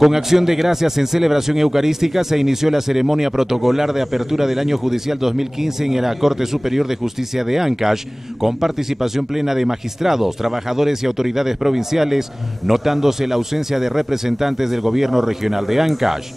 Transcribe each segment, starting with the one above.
Con acción de gracias en celebración eucarística se inició la ceremonia protocolar de apertura del año judicial 2015 en la Corte Superior de Justicia de Ancash, con participación plena de magistrados, trabajadores y autoridades provinciales, notándose la ausencia de representantes del gobierno regional de Ancash.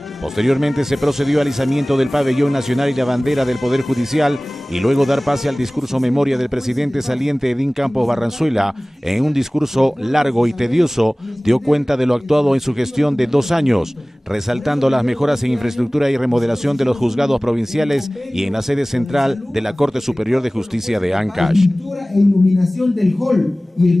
Posteriormente se procedió al izamiento del pabellón nacional y la bandera del Poder Judicial y luego dar pase al discurso memoria del presidente saliente Edín Campos Barranzuela. En un discurso largo y tedioso dio cuenta de lo actuado en su gestión de dos años, resaltando las mejoras en infraestructura y remodelación de los juzgados provinciales y en la sede central de la Corte Superior de Justicia de Ancash. E iluminación del hall y el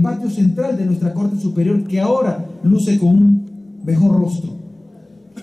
patio central de nuestra Corte Superior que ahora luce con un mejor rostro.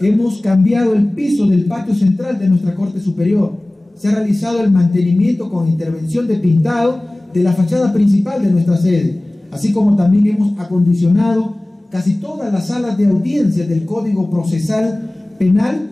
Hemos cambiado el piso del patio central de nuestra Corte Superior. Se ha realizado el mantenimiento con intervención de pintado de la fachada principal de nuestra sede, así como también hemos acondicionado casi todas las salas de audiencia del Código Procesal Penal,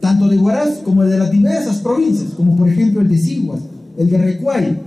tanto de Huaraz como de las diversas provincias, como por ejemplo el de Siguas, el de Recuay,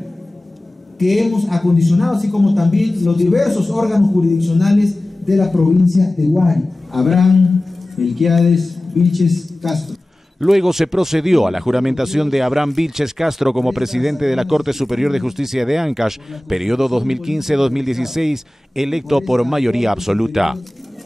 que hemos acondicionado, así como también los diversos órganos jurisdiccionales de la provincia de Guay. Abraham Melquiades Vilches Castro. Luego se procedió a la juramentación de Abraham Vilches Castro como presidente de la Corte Superior de Justicia de Ancash, periodo 2015-2016, electo por mayoría absoluta.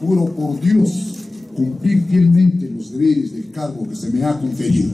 Juro por Dios cumplir fielmente los deberes del cargo que se me ha conferido.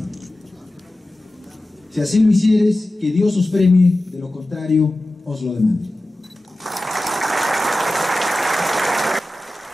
Si así lo hicieres, que Dios os premie, de lo contrario, os lo demande.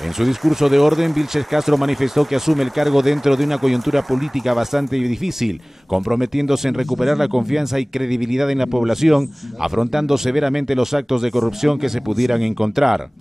En su discurso de orden, Vilches Castro manifestó que asume el cargo dentro de una coyuntura política bastante difícil, comprometiéndose en recuperar la confianza y credibilidad en la población, afrontando severamente los actos de corrupción que se pudieran encontrar.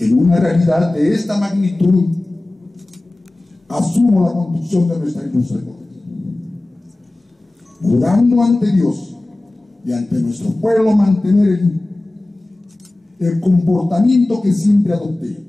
En una realidad de esta magnitud, asumo la conducción de nuestra industria jurando ante Dios y ante nuestro pueblo mantener el, el comportamiento que siempre adopté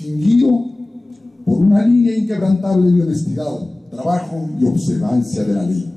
distinguido por una línea inquebrantable de honestidad, trabajo y observancia de la ley.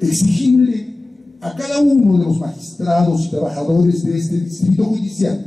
Exigible a cada uno de los magistrados y trabajadores de este distrito judicial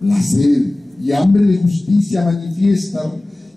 la sed y hambre de justicia manifiesta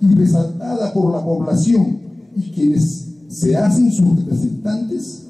y resaltada por la población y quienes se hacen sus representantes,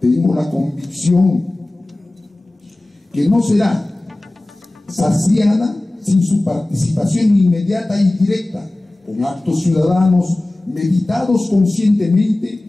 tengo la convicción que no será saciada sin su participación inmediata y directa, con actos ciudadanos meditados conscientemente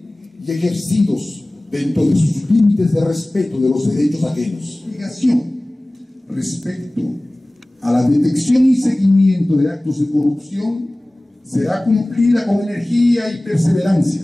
y ejercidos dentro de sus límites de respeto de los derechos ajenos. Obligación respecto a la detección y seguimiento de actos de corrupción será cumplida con energía y perseverancia,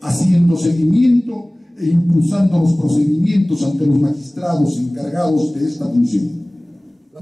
haciendo seguimiento e impulsando los procedimientos ante los magistrados encargados de esta función.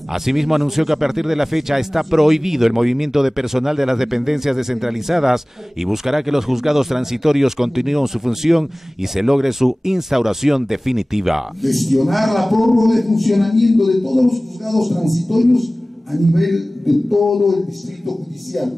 Asimismo, anunció que a partir de la fecha está prohibido el movimiento de personal de las dependencias descentralizadas y buscará que los juzgados transitorios continúen su función y se logre su instauración definitiva. Gestionar la prórroga de funcionamiento de todos los juzgados transitorios a nivel de todo el distrito judicial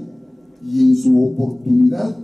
y en su oportunidad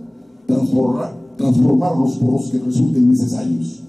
transformarlos por los que resulten necesarios.